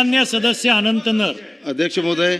सन्मान्य सदस्य अनंत नर. अध्यक्ष महोदय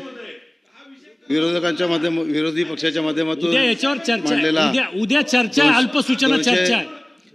विरोधकांच्या माध्यम विरोधी पक्षाच्या माध्यमातून उद्या याच्यावर चर्चा आहे. मांडलेला उद्या उद्या चर्चा आहे, अल्पसूचना दोनशे- चर्चा आहे.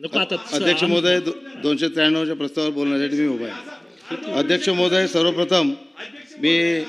नको आता अध्यक्ष महोदय दो- दोनशे त्र्याण्णवच्या प्रस्तावावर बोलण्यासाठी मी उभा आहे. अध्यक्ष महोदय सर्वप्रथम मी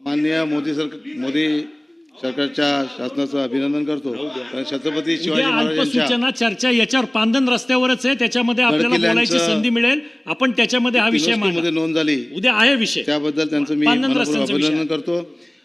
माननीय मोदी सरकार मोदी सरकारच्या शासनाचं अभिनंदन करतो. कारण छत्रपती शिवाजी महाराजांच्या अल्पसूचना चर्चा याच्यावर पांदन रस्त्यावरच आहे. त्याच्यामध्ये आपल्याला बोलायची संधी मिळेल. आपण त्याच्यामध्ये हा विषय मांडू. मध्ये नोंद झाली. उद्या आहे विषय. त्याबद्दल त्यांचं मी पांडन मनपूर्वक रस्त्यांचा विषय. अभिनंदन करतो.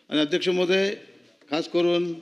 आणि अध्यक्ष महोदय खास करून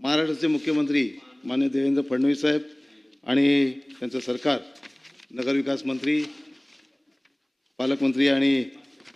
महाराष्ट्राचे मुख्यमंत्री मान्य देवेंद्र फडणवीस साहेब आणि त्यांचं सरकार नगरविकास मंत्री पालकमंत्री आणि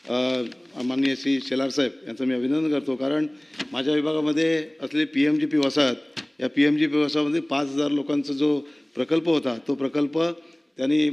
माननीय श्री शेलार साहेब यांचं मी अभिनंदन करतो. कारण माझ्या विभागामध्ये असलेली पी एम जी पी वसाहत या पी एम जी पी वसाहतमध्ये पाच हजार लोकांचा जो प्रकल्प होता तो प्रकल्प त्यांनी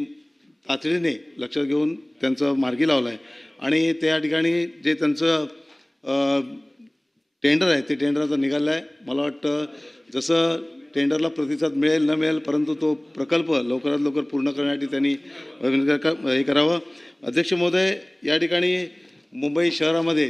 तातडीने लक्षात घेऊन त्यांचं मार्गी लावला आहे आणि त्या ठिकाणी जे त्यांचं टेंडर आहे ते टेंडर आता निघालं आहे. मला वाटतं जसं टेंडरला प्रतिसाद मिळेल न मिळेल परंतु तो प्रकल्प लवकरात लवकर पूर्ण करण्यासाठी त्यांनी हे करावं. अध्यक्ष महोदय या ठिकाणी मुंबई शहरामध्ये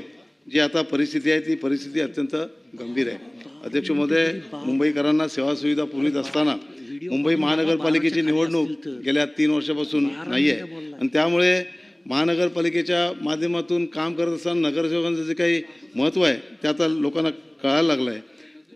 जी आता परिस्थिती आहे ती परिस्थिती अत्यंत गंभीर आहे. अध्यक्ष महोदय मुंबईकरांना सेवा सुविधा पुरवित असताना मुंबई महानगरपालिकेची निवडणूक गेल्या तीन वर्षापासून नाही आहे आणि त्यामुळे महानगरपालिकेच्या माध्यमातून काम करत असताना नगरसेवकांचं जे काही महत्त्व आहे ते आता लोकांना कळायला लागलं आहे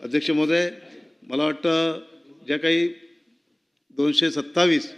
अध्यक्ष महोदय मला वाटतं ज्या काही दोनशे सत्तावीस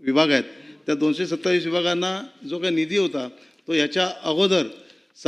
विभाग आहेत त्या दोनशे सत्तावीस विभागांना जो काही निधी होता तो ह्याच्या अगोदर स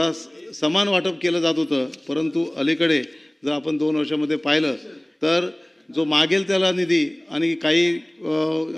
समान वाटप केलं जात होतं. परंतु अलीकडे जर आपण दोन वर्षामध्ये पाहिलं तर जो मागेल त्याला निधी आणि काही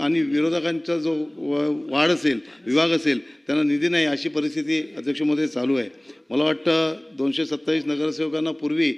आणि विरोधकांचा जो व- वाढ असेल विभाग असेल त्यांना निधी नाही अशी परिस्थिती अध्यक्षमध्ये चालू आहे. मला वाटतं दोनशे सत्तावीस नगरसेवकांना पूर्वी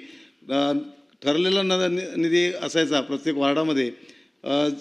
ठरलेला न निधी असायचा प्रत्येक वार्डामध्ये.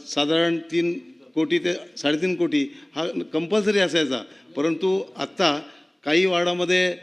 साधारण तीन कोटी ते साडेतीन कोटी हा कंपल्सरी असायचा. परंतु आत्ता काही वार्डामध्ये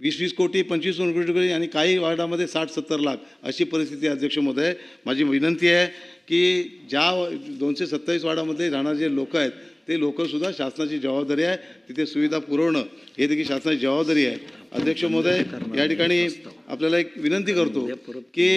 वीस वीस कोटी पंचवीस कोटी आणि काही वार्डामध्ये साठ सत्तर लाख अशी परिस्थिती अध्यक्ष महोदय माझी विनंती आहे की ज्या दोनशे सत्तावीस वार्डामध्ये राहणारे जे लोक आहेत ते लोकंसुद्धा शासनाची जबाबदारी आहे तिथे सुविधा पुरवणं. हे देखील शासनाची जबाबदारी आहे. अध्यक्ष महोदय या ठिकाणी आपल्याला एक विनंती करतो की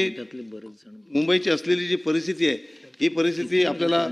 मुंबईची असलेली जी परिस्थिती आहे ही परिस्थिती आपल्याला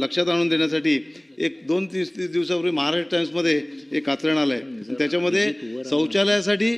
लक्षात आणून देण्यासाठी एक दोन तीस तीस दिवसापूर्वी महाराष्ट्र टाइम्समध्ये एक कात्रण आलं आहे त्याच्यामध्ये शौचालयासाठी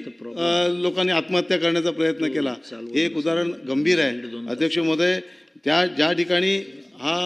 लोकांनी आत्महत्या करण्याचा प्रयत्न केला. हे एक उदाहरण गंभीर आहे. अध्यक्ष महोदय त्या ज्या ठिकाणी हा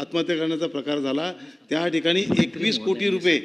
आत्महत्या करण्याचा प्रकार झाला त्या ठिकाणी एकवीस कोटी रुपये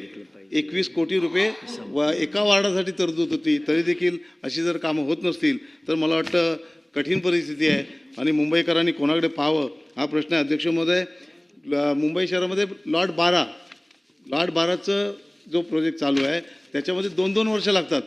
एकवीस कोटी रुपये व एका वार्डासाठी तरतूद होती तरी देखील अशी जर कामं होत नसतील तर मला वाटतं कठीण परिस्थिती आहे. आणि मुंबईकरांनी कोणाकडे पाहावं हा प्रश्न आहे. अध्यक्ष महोदय मुंबई शहरामध्ये लॉट बारा लॉट बाराचं जो प्रोजेक्ट चालू आहे त्याच्यामध्ये दोन दोन वर्ष लागतात.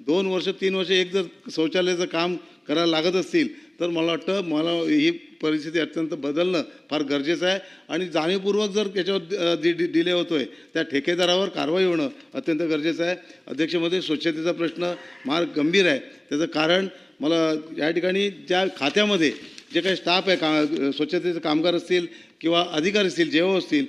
दोन वर्ष तीन वर्ष एक जर शौचालयाचं काम करायला लागत असतील तर मला वाटतं मला ही परिस्थिती अत्यंत बदलणं फार गरजेचं आहे. आणि जाणीवपूर्वक जर त्याच्यावर डि- डि- डिले होतो आहे त्या ठेकेदारावर कारवाई होणं अत्यंत गरजेचं आहे. अध्यक्षमध्ये स्वच्छतेचा प्रश्न फार गंभीर आहे. त्याचं कारण मला या ठिकाणी ज्या खात्यामध्ये जे काही स्टाफ आहे का स्वच्छतेचे कामगार असतील किंवा अधिकारी असतील जेओ असतील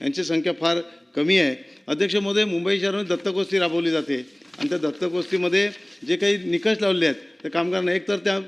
यांची संख्या फार कमी आहे. अध्यक्षमध्ये मुंबई शहरामध्ये दत्तगोष्ठी राबवली जाते. आणि त्या दत्तगोष्ठीमध्ये जे काही निकष लावले आहेत त्या कामगारांना एकतर त्या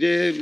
जे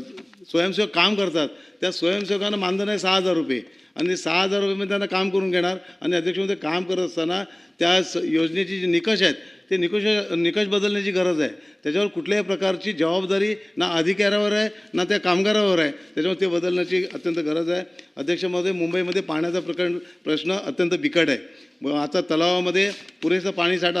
स्वयंसेवक काम करतात त्या स्वयंसेवकांना मानधन आहे सहा हजार रुपये. आणि सहा हजार रुपयेमध्ये त्यांना काम करून घेणार. आणि अध्यक्षमध्ये काम करत असताना त्या स योजनेचे जे निकष आहेत ते निकष निकष बदलण्याची गरज आहे. त्याच्यावर कुठल्याही प्रकारची जबाबदारी ना अधिकाऱ्यावर आहे ना त्या कामगारावर आहे. त्याच्यामुळे ते बदलण्याची अत्यंत गरज आहे. अध्यक्षमध्ये मुंबईमध्ये पाण्याचा प्रकरण प्रश्न अत्यंत बिकट आहे. मग आता तलावामध्ये पुरेसा पाणी साठा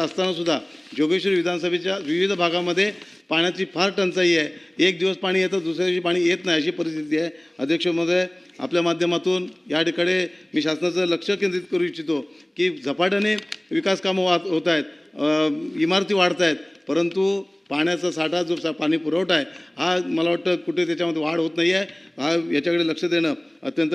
असतानासुद्धा जोगेश्वरी विधानसभेच्या विविध भागामध्ये पाण्याची फार टंचाई आहे. एक दिवस पाणी येतं दुसऱ्या दिवशी पाणी येत नाही अशी परिस्थिती आहे. अध्यक्षमध्ये आपल्या माध्यमातून या ठिकाणी मी शासनाचं लक्ष केंद्रित करू इच्छितो की झपाट्याने विकास कामं वात होत आहेत इमारती वाढत आहेत परंतु पाण्याचा साठा जो सा- पाणी पुरवठा आहे हा मला वाटतं कुठे त्याच्यामध्ये वाढ होत नाही आहे हा याच्याकडे लक्ष देणं अत्यंत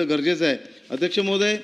गरजेचं आहे. अध्यक्ष महोदय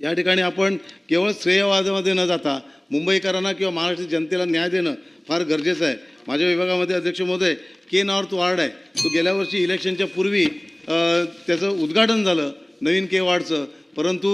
या ठिकाणी आपण केवळ श्रेयवादामध्ये न जाता मुंबईकरांना किंवा महाराष्ट्र जनतेला न्याय देणं फार गरजेचं आहे. माझ्या विभागामध्ये अध्यक्ष महोदय के नॉर्थ वार्ड आहे तो गेल्या वर्षी इलेक्शनच्या पूर्वी त्याचं उद्घाटन झालं नवीन के वार्डचं परंतु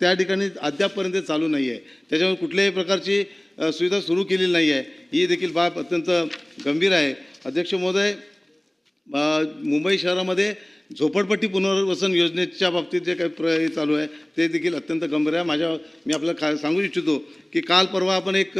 त्या ठिकाणी अद्यापपर्यंत चालू नाही आहे त्याच्यामुळे कुठल्याही प्रकारची सुविधा सुरू केलेली नाही आहे ही देखील बाब अत्यंत गंभीर आहे. अध्यक्ष महोदय मुंबई शहरामध्ये झोपडपट्टी पुनर्वसन योजनेच्या बाबतीत जे काही प्र हे चालू आहे ते देखील अत्यंत गंभीर आहे. माझ्या मी आपल्याला खा सांगू इच्छितो की काल परवा आपण एक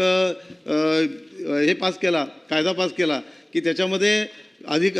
हे पास केला कायदा पास केला की त्याच्यामध्ये अधिक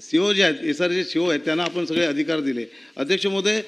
सी ओ जे आहेत एस आर जे सी ओ आहेत त्यांना आपण सगळे अधिकार दिले. अध्यक्ष महोदय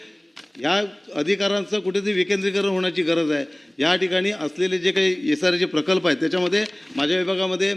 या अधिकारांचं कुठेतरी विकेंद्रीकरण होण्याची गरज आहे. या ठिकाणी असलेले जे काही एस आर जे प्रकल्प आहेत त्याच्यामध्ये माझ्या विभागामध्ये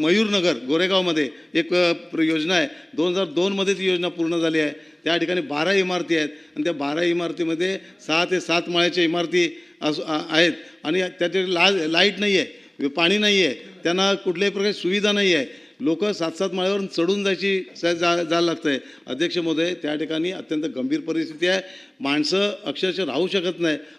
मयूरनगर गोरेगावमध्ये एक प्र- योजना आहे. दोन हजार दोनमध्ये ती योजना पूर्ण झाली आहे. त्या ठिकाणी बारा इमारती आहेत आणि त्या बारा इमारतीमध्ये सहा ते सात माळ्याच्या इमारती असू आहेत. आणि त्याच्या ला लाइट नाही आहे पाणी नाही आहे त्यांना कुठल्याही प्रकारची सुविधा नाही आहे लोक सात सात माळ्यावरून चढून जायची जा जायला लागतं आहे अध्यक्ष महोदय त्या ठिकाणी अत्यंत गंभीर परिस्थिती आहे. माणसं अक्षरशः राहू शकत नाही.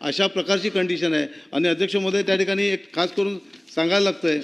अशा प्रकारची कंडिशन आहे. आणि अध्यक्ष महोदय त्या ठिकाणी एक खास करून सांगायला लागतं आहे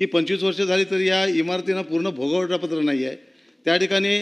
की पंचवीस वर्ष झाली तरी या इमारतींना पूर्ण भोगवटापत्र नाही आहे त्या ठिकाणी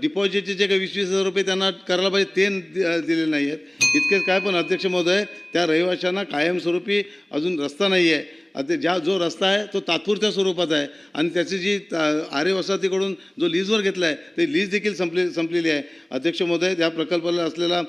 डिपॉझिटचे जे काही वीस वीस हजार रुपये त्यांना करायला पाहिजे ते दिले दिलेले नाही आहेत इतकेच काय पण अध्यक्ष महोदय त्या रहिवाशांना कायमस्वरूपी अजून रस्ता नाही आहे आणि ज्या जो रस्ता आहे तो तात्पुरत्या स्वरूपात आहे. आणि त्याची जी ता- आरे वसाहतीकडून जो लीजवर घेतला आहे ते लीज देखील संपले संपलेली आहे. अध्यक्ष महोदय त्या प्रकल्पाला असलेला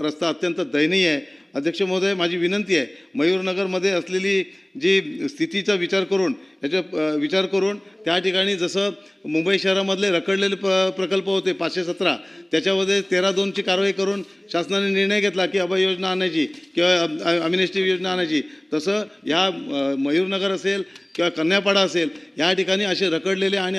रस्ता अत्यंत दयनीय आहे. अध्यक्ष महोदय माझी विनंती आहे मयूरनगरमध्ये असलेली जी स्थितीचा विचार करून याच्या विचार करून त्या ठिकाणी जसं मुंबई शहरामधले रखडलेले प प्रकल्प होते पाचशे सतरा त्याच्यामध्ये तेरा दोनची कारवाई करून शासनाने निर्णय घेतला की अभय योजना आणायची किंवा अमिनेस्टी योजना आणायची. तसं ह्या मयूरनगर असेल किंवा कन्यापाडा असेल या ठिकाणी असे रखडलेले आणि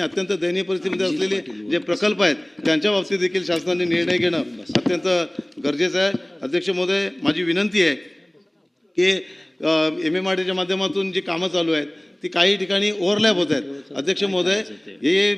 अत्यंत दयनीय परिस्थितीमध्ये असलेले जे प्रकल्प आहेत त्यांच्या बाबतीत देखील शासनाने निर्णय घेणं अत्यंत गरजेचं आहे. अध्यक्ष महोदय माझी विनंती आहे की एम एम आर टीच्या माध्यमातून जी कामं चालू आहेत ती काही ठिकाणी ओव्हरलॅप होत आहेत. अध्यक्ष महोदय हे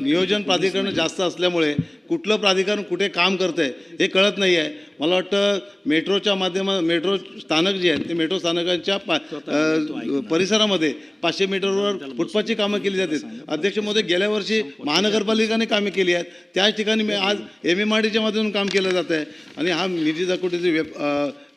नियोजन प्राधिकरण जास्त असल्यामुळे कुठलं प्राधिकरण कुठे काम करतं आहे हे कळत नाही आहे मला वाटतं मेट्रोच्या माध्यमा मेट्रो स्थानक जे आहेत ते मेट्रो स्थानकांच्या पा परिसरामध्ये पाचशे मीटरवर फुटपाथची कामं केली जातात अध्यक्ष महोदय गेल्या वर्षी महानगरपालिकाने कामे केली आहेत. त्याच ठिकाणी मी आज एम एम आर टीच्या माध्यमातून काम केलं जात आहे आणि हा निधी दाखवटीचा व्यप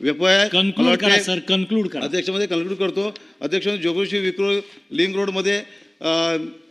व्यपय आहे. कन्क्लूड करा वाटते- सर कन्क्लूड करा अध्यक्षमध्ये कन्क्लूड करतो. अध्यक्ष जोगेश्वरी विक्रो लिंक रोडमध्ये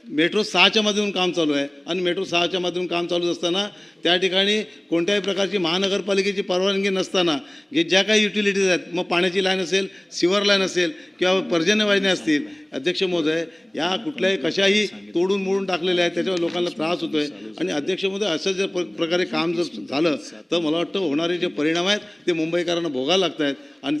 मेट्रो सहाच्या माध्यमातून काम चालू आहे. आणि मेट्रो सहाच्या माध्यमातून काम चालू असताना त्या ठिकाणी कोणत्याही प्रकारची महानगरपालिकेची परवानगी नसताना जे ज्या काही युटिलिटीज आहेत मग पाण्याची लाईन असेल सिवर लाईन असेल किंवा पर्जन्यवाहिन्या असतील अध्यक्ष महोदय या कुठल्याही कशाही तोडून मोडून टाकलेल्या आहेत त्याच्यावर लोकांना त्रास होतो आहे आणि अध्यक्ष महोदय असं जर प्र- प्रकारे काम जर झालं तर मला वाटतं होणारे जे परिणाम आहेत ते मुंबईकरांना भोगायला लागत आहेत आणि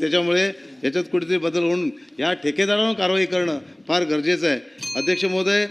त्याच्यामुळे याच्यात कुठेतरी बदल होऊन या ठेकेदारांवर कारवाई करणं फार गरजेचं आहे. अध्यक्ष महोदय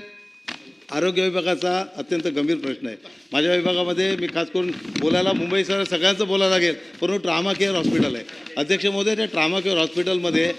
आरोग्य विभागाचा अत्यंत गंभीर प्रश्न आहे. माझ्या विभागामध्ये मी खास करून बोलायला मुंबई सर सगळ्यांचं बोलायला लागेल परंतु ट्रामा केअर हॉस्पिटल आहे. अध्यक्ष महोदय त्या ट्रामा केअर हॉस्पिटलमध्ये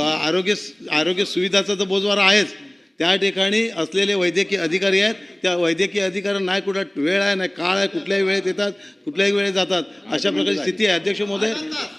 आरोग्य आरोग्य सुविधाचा तर बोजवारा आहेच. त्या ठिकाणी असलेले वैद्यकीय अधिकारी आहेत. त्या वैद्यकीय अधिकाऱ्यांना नाही कुठं वेळ आहे नाही काळ आहे कुठल्याही वेळेत येतात कुठल्याही वेळेत जातात. अशा प्रकारची स्थिती आहे. अध्यक्ष महोदय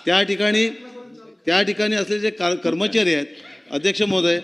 त्या ठिकाणी त्या ठिकाणी असलेले जे कर्मचारी आहेत अध्यक्ष महोदय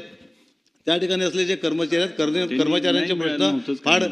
त्या ठिकाणी असलेले जे कर्मचारी आहेत कर्म कर्मचाऱ्यांचे प्रश्न फार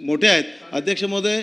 मोठे आहेत. अध्यक्ष महोदय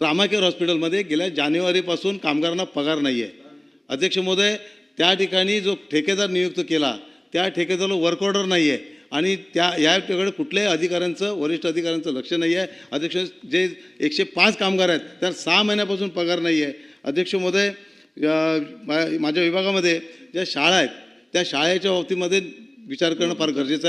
ट्रामा केअर हॉस्पिटलमध्ये गेल्या जानेवारीपासून कामगारांना पगार नाही आहे अध्यक्ष महोदय त्या ठिकाणी जो ठेकेदार नियुक्त केला त्या ठेकेदाराला वर्क ऑर्डर नाही आहे आणि त्या याकडे कुठल्याही अधिकाऱ्यांचं वरिष्ठ अधिकाऱ्यांचं लक्ष नाही आहे अध्यक्ष जे एकशे पाच कामगार आहेत त्या सहा महिन्यापासून पगार नाही आहे अध्यक्ष महोदय माझ्या विभागामध्ये ज्या शाळा आहेत त्या शाळेच्या बाबतीमध्ये विचार करणं फार गरजेचं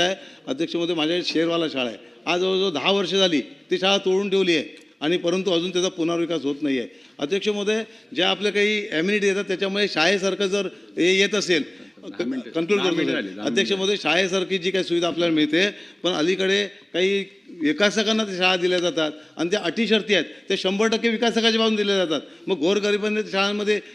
आहे. अध्यक्ष महोदय माझ्या शेरवाला शाळा आहे. आज जवळजवळ दहा वर्ष झाली ती शाळा तोडून ठेवली आहे आणि परंतु अजून त्याचा पुनर्विकास होत नाही आहे. अध्यक्ष महोदय ज्या आपल्या काही ॲम्युनिटी येतात त्याच्यामुळे शाळेसारखं जर हे येत असेल कन्क्लूड करतो. सर. अध्यक्ष महोदय शाळेसारखी जी काही सुविधा आपल्याला मिळते पण अलीकडे काही विकासकांना त्या शाळा दिल्या जातात आणि त्या अटी शर्ती आहेत. ते शंभर टक्के विकासकाच्या बाजून दिल्या जातात. मग गोरगरिबांनी शाळांमध्ये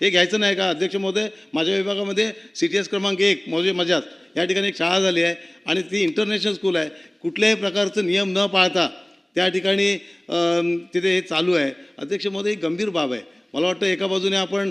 हे घ्यायचं नाही का? अध्यक्ष महोदय माझ्या विभागामध्ये सी टी एस क्रमांक एक मौजे मजाज या ठिकाणी एक शाळा झाली आहे आणि ती इंटरनॅशनल स्कूल आहे. कुठल्याही प्रकारचं नियम न पाळता त्या ठिकाणी तिथे हे चालू आहे. अध्यक्ष महोदय ही गंभीर बाब आहे. मला वाटतं एका बाजूने आपण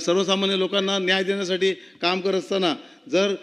सर्वसामान्य लोकांना न्याय देण्यासाठी काम करत असताना जर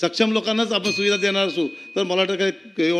सक्षम लोकांनाच आपण सुविधा देणार असू तर मला वाटतं काही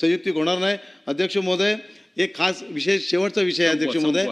संयुक्तिक होणार नाही. अध्यक्ष महोदय एक खास विशेष शेवटचा विषय आहे अध्यक्ष महोदय.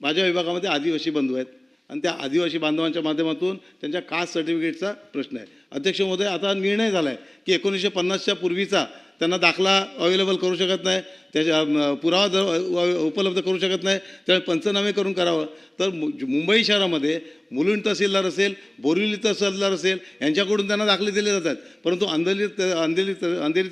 माझ्या विभागामध्ये आदिवासी बंधू आहेत. आणि त्या आदिवासी बांधवांच्या माध्यमातून त्यांच्या कास्ट सर्टिफिकेटचा प्रश्न आहे. अध्यक्ष महोदय आता निर्णय झाला आहे की एकोणीसशे पन्नासच्या पूर्वीचा त्यांना दाखला अवेलेबल करू शकत नाही. त्याच्या पुरावा जर उपलब्ध करू शकत नाही त्यामुळे पंचनामे करून करावं. तर मु- मुंबई शहरामध्ये मुलुंड तहसीलदार असेल बोरिवली तहसीलदार असेल यांच्याकडून त्यांना दाखले दिले जातात. परंतु अंधेरी अंधेरी अंधेरी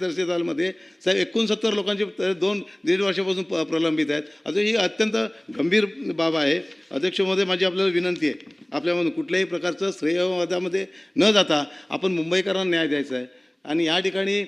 तहसीलदारमध्ये साहेब एकोणसत्तर लोकांची दोन दीड वर्षापासून प- प्रलंबित आहेत. आता ही अत्यंत गंभीर बाब आहे. अध्यक्ष महोदय माझी आपल्याला विनंती आहे. आपल्यामधून कुठल्याही प्रकारचं श्रेयवादामध्ये न जाता आपण मुंबईकरांना न्याय द्यायचा आहे. आणि या ठिकाणी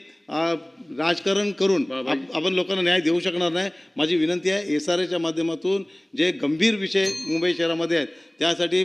राजकारण करून आप- आपण लोकांना न्याय देऊ शकणार नाही. माझी विनंती आहे एस आर एच्या माध्यमातून जे गंभीर विषय मुंबई शहरामध्ये आहेत त्यासाठी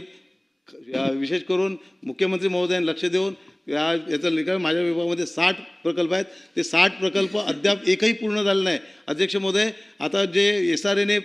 विशेष करून मुख्यमंत्री महोदयांनी लक्ष देऊन या याचं निकाल माझ्या विभागामध्ये साठ प्रकल्प आहेत. ते साठ प्रकल्प अद्याप एकही पूर्ण झाले नाही. अध्यक्ष महोदय आता जे एस आर एने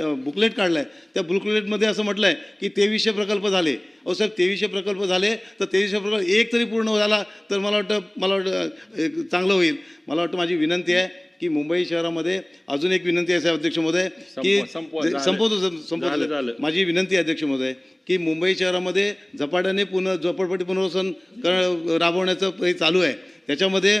बुकलेट काढलं आहे त्या बुकलेटमध्ये असं म्हटलं आहे की तेवीसशे प्रकल्प झाले. अहो साहेब तेवीसशे प्रकल्प झाले तर तेवीसशे प्रकल्प एक तरी पूर्ण झाला तर मला वाटतं मला वाटतं चांगलं होईल. मला वाटतं माझी विनंती आहे की मुंबई शहरामध्ये अजून एक विनंती आहे साहेब अध्यक्ष महोदय की. संपवतो संपवतो. माझी विनंती आहे अध्यक्ष महोदय. की मुंबई शहरामध्ये झपाट्याने पुन झोपडपट्टी पुनर्वसन कर राबवण्याचं हे चालू आहे. त्याच्यामध्ये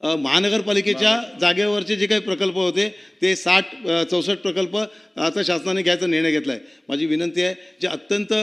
महानगरपालिकेच्या जागेवरचे जे काही प्रकल्प होते ते साठ चौसष्ट प्रकल्प आता शासनाने घ्यायचा निर्णय घेतला आहे माझी विनंती आहे जे अत्यंत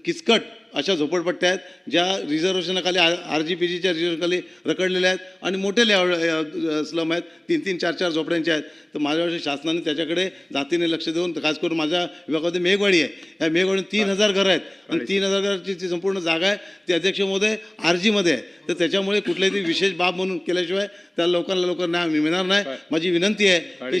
किचकट अशा झोपडपट्ट्या आहेत ज्या रिझर्वेशनाखाली आर आर जी पी जीच्या रिझर्वेशनखाली रखडलेल्या आहेत आणि मोठे लेआउट स्लम आहेत. तीन तीन चार चार झोपड्यांचे आहेत. तर माझ्या वर्षी शासनाने त्याच्याकडे जातीने लक्ष देऊन खास करून माझ्या विभागामध्ये मेघवाडी आहे. या मेघवाडी तीन हजार घरं आहेत. आणि तीन हजार घराची जी संपूर्ण जागा आहे ती अध्यक्ष महोदय आर जीमध्ये आहे. तर त्याच्यामुळे कुठल्याही विशेष बाब म्हणून केल्याशिवाय त्या लोकांना लवकर न्याय मिळणार नाही. माझी विनंती आहे की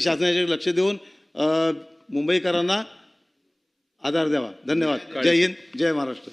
शासनाच्याकडे लक्ष देऊन मुंबईकरांना आधार द्यावा. धन्यवाद. जय हिंद जय महाराष्ट्र.